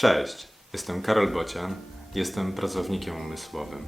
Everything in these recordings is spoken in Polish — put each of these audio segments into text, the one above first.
Cześć, jestem Karol Bocian, jestem pracownikiem umysłowym.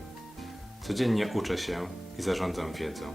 Codziennie uczę się i zarządzam wiedzą.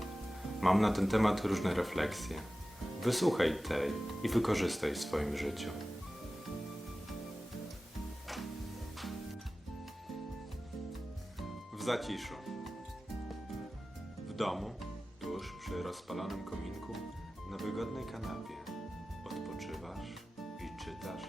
Mam na ten temat różne refleksje. Wysłuchaj tej i wykorzystaj w swoim życiu. W zaciszu. W domu, tuż przy rozpalonym kominku, na wygodnej kanapie. Odpoczywasz i czytasz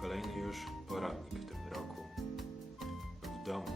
kolejny już W domu,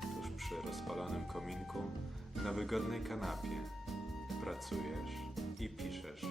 tuż przy rozpalonym kominku, na wygodnej kanapie. Pracujesz i piszesz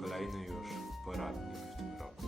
kolejny już poradnik w tym roku.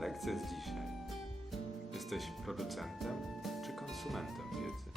Lekcja z dzisiaj. Jesteś producentem czy konsumentem wiedzy?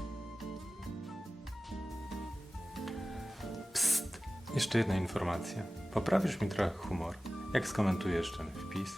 Psst! Jeszcze jedna informacja. Poprawisz mi trochę humor, jak skomentujesz ten wpis,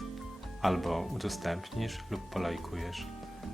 albo udostępnisz lub polajkujesz.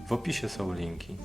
W opisie są linki.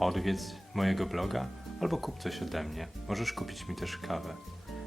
Odwiedź mojego bloga albo kup coś ode mnie. Możesz kupić mi też kawę.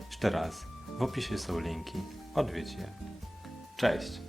Jeszcze raz, w opisie są linki. Odwiedź je. Cześć!